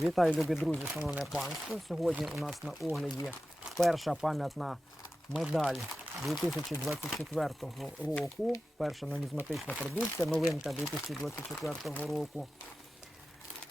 Вітаю, любі друзі, шановне панство. Сьогодні у нас на огляді перша пам'ятна медаль 2024 року. Перша нумізматична продукція, новинка 2024 року.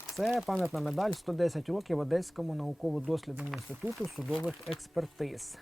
Це пам'ятна медаль 110 років Одеському науково-дослідному інституту судових експертиз.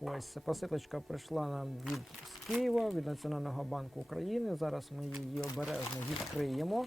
Ось посилочка прийшла нам від з Києва, від Національного банку України. Зараз ми її обережно відкриємо.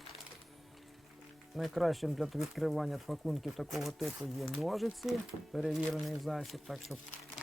Найкращим для відкривання пакунків такого типу є ножиці, перевірений засіб, так щоб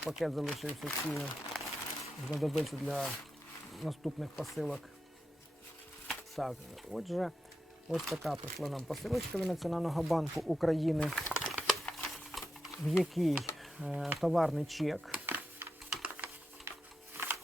пакет залишився цілим, знадобиться для наступних посилок. Так, отже, ось така прийшла нам посилочка від Національного банку України, в якій е, товарний чек,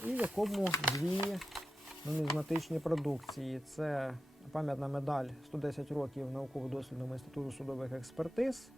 і в якому дві нумізматичні продукції. Це пам'ятна медаль 110 років науково-дослідному інституту судових експертиз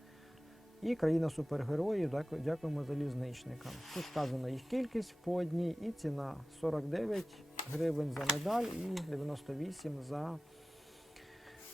і країна супергероїв. Дякуємо залізничникам. Тут вказана їх кількість по одній і ціна 49 гривень за медаль і 98 за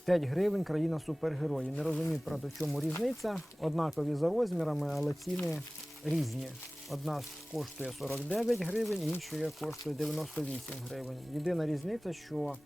5 гривень країна супергероїв. Не розумію, правда, в чому різниця. Однакові за розмірами, але ціни різні. Одна коштує 49 гривень, інша коштує 98 гривень. Єдина різниця, що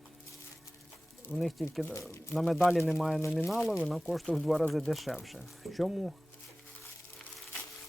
в них тільки на медалі немає номіналу, вона коштує в два рази дешевше. Чому,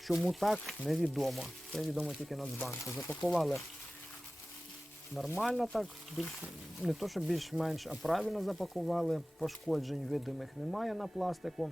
чому так, невідомо. Це відомо тільки Нацбанку. Запакували нормально так, більш, не то, що більш-менш, а правильно запакували. Пошкоджень видимих немає на пластику.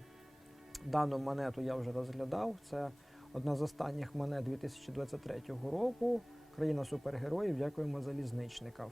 Дану монету я вже розглядав. Це одна з останніх монет 2023 року. Країна супергероїв. Дякуємо залізничникам.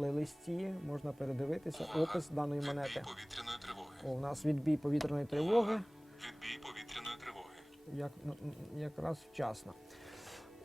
Плейлисті можна передивитися опис даної монети. Відбій повітряної тривоги. О, у нас відбій повітряної тривоги. Відбій повітряної тривоги. Як, ну, якраз вчасно.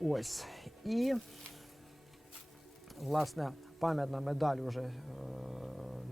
Ось. І, власне, пам'ятна медаль уже е,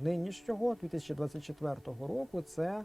нинішнього 2024 року це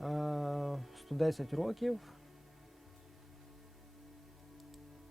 е, 110 років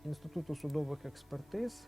Інституту судових експертиз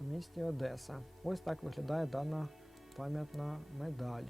в місті Одеса. Ось так виглядає дана пам'ятна медаль.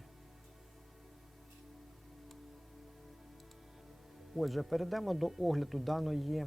Отже, перейдемо до огляду даної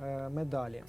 е, медалі.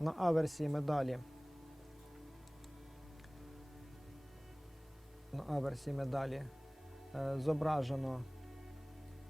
На аверсі медалі. На аверсі медалі е, зображено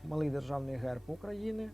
малий державний герб України,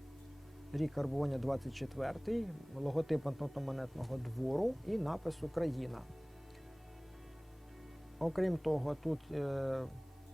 рік карбування 24, логотип монетного двору і напис Україна. Окрім того, тут е,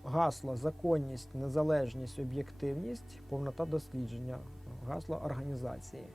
гасло законність, незалежність, об'єктивність, повнота дослідження, гасло організації.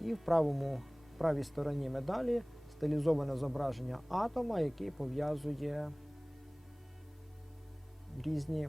І в правому в правій стороні медалі стилізоване зображення атома, який пов'язує різні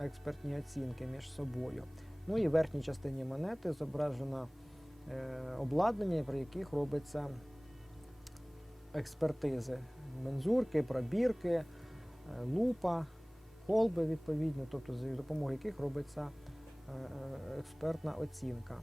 експертні оцінки між собою. Ну і в верхній частині монети зображено е, обладнання, при яких робиться експертизи, мензурки, пробірки, е, лупа, колби відповідно, тобто за допомогою яких робиться е, експертна оцінка.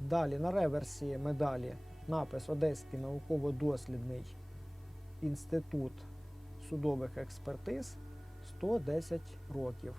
Далі на реверсі медалі напис Одеський науково-дослідний інститут судових експертиз 110 років.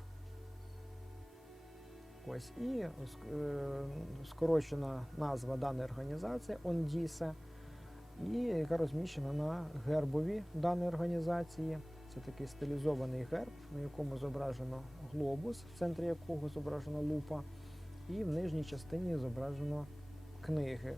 Ось і е, скорочена назва даної організації ОНДІСа, і яка розміщена на гербові даної організації. Це такий стилізований герб, на якому зображено глобус, в центрі якого зображена лупа, і в нижній частині зображено книги,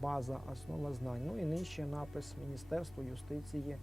база, основа знань. Ну і нижче напис Міністерство юстиції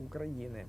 України.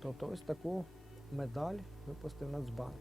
Тобто ось таку медаль випустив Нацбанк.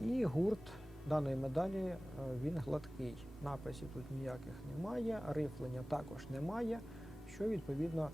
І гурт даної медалі е, він гладкий. Написів тут ніяких немає, рифлення також немає, що відповідно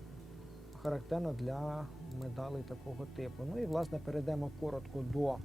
характерно для медалей такого типу. Ну і власне перейдемо коротко до е,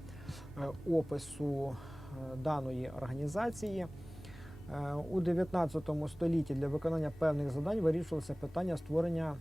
опису е, даної організації. У 19 столітті для виконання певних завдань вирішувалося питання створення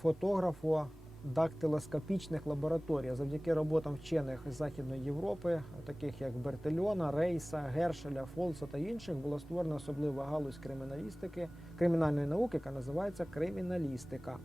фотографо дактилоскопічних лабораторій завдяки роботам вчених з Західної Європи, таких як Бертельона, Рейса, Гершеля, Фолса та інших, була створена особлива галузь криміналістики, кримінальної науки, яка називається криміналістика.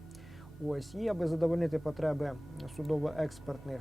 Ось, і аби задовольнити потреби судово-експертних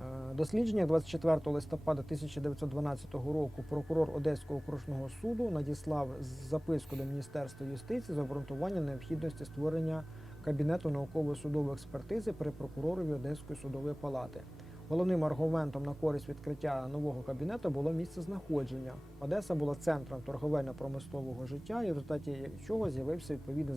е, досліджень, 24 листопада 1912 року прокурор Одеського окружного суду надіслав записку до Міністерства юстиції з обґрунтуванням необхідності створення кабінету наукової судової експертизи при прокуророві Одеської судової палати. Головним аргументом на користь відкриття нового кабінету було місце знаходження. Одеса була центром торговельно-промислового життя, і в результаті чого з'явився відповідний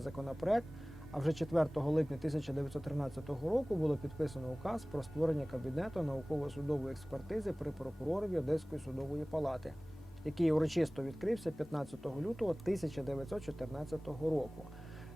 законопроект. А вже 4 липня 1913 року було підписано указ про створення кабінету науково-судової експертизи при прокуророві Одеської судової палати, який урочисто відкрився 15 лютого 1914 року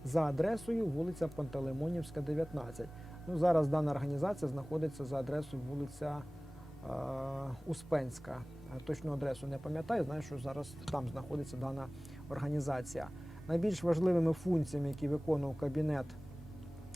за адресою вулиця Пантелеймонівська, 19. Ну, зараз дана організація знаходиться за адресою вулиця е, Успенська. Е, Точну адресу не пам'ятаю, знаю, що зараз там знаходиться дана організація. Найбільш важливими функціями, які виконував кабінет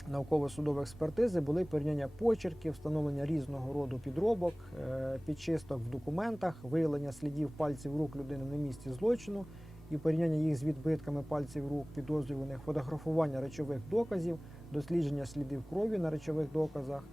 науково-судової експертизи, були порівняння почерків, встановлення різного роду підробок, е, підчисток в документах, виявлення слідів пальців рук людини на місці злочину і порівняння їх з відбитками пальців рук підозрюваних, фотографування речових доказів, дослідження слідів крові на речових доказах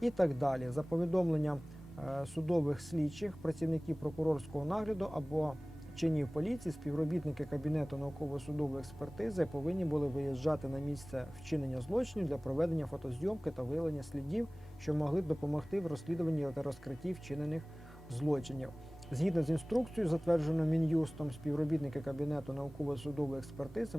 і так далі. За повідомленням е, судових слідчих, працівників прокурорського нагляду або чинів поліції, співробітники кабінету науково-судової експертизи повинні були виїжджати на місце вчинення злочинів для проведення фотозйомки та виявлення слідів, що могли б допомогти в розслідуванні та розкритті вчинених злочинів. Згідно з інструкцією, затвердженою Мін'юстом, співробітники кабінету науково-судової експертизи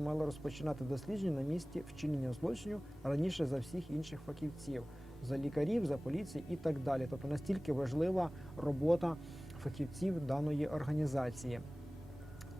мали розпочинати дослідження на місці вчинення злочинів раніше за всіх інших фахівців, за лікарів, за поліції і так далі. Тобто настільки важлива робота фахівців даної організації.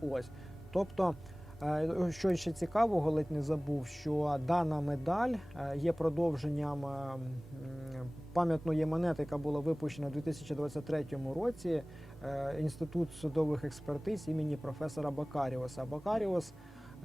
Ось. Тобто, е, що ще цікавого, ледь не забув, що дана медаль е, є продовженням е, м, пам'ятної монети, яка була випущена у 2023 році. е, Інститут судових експертиз імені професора Бакаріуса. Бакаріус,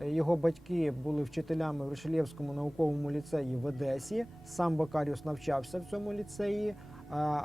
е, його батьки були вчителями в Ришелєвському науковому ліцеї в Одесі. Сам Бакаріус навчався в цьому ліцеї.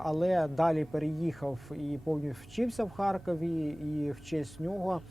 Але далі переїхав і повністю вчився в Харкові, і в честь нього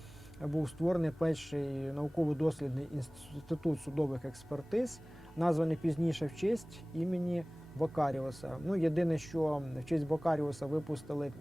був створений перший науково-дослідний інститут судових експертиз, названий пізніше в честь імені Бокаріуса. Ну, єдине, що в честь Бокаріуса випустили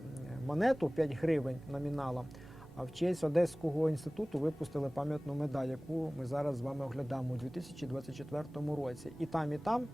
монету 5 гривень номіналом, а в честь Одеського інституту випустили пам'ятну медаль, яку ми зараз з вами оглядаємо у 2024 році. І там, і там,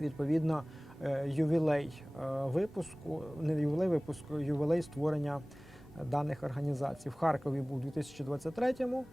відповідно, е, ювілей е, випуску, не ювілей випуску, ювілей створення даних організацій. В Харкові був у 2023-му,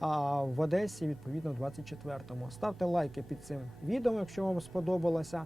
а в Одесі, відповідно, у 2024-му. Ставте лайки під цим відео, якщо вам сподобалося.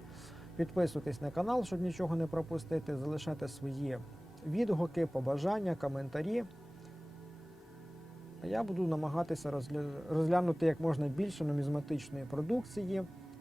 Підписуйтесь на канал, щоб нічого не пропустити. Залишайте свої відгуки, побажання, коментарі. А я буду намагатися розглянути як можна більше нумізматичної продукції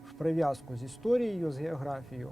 в прив'язку з історією, з географією.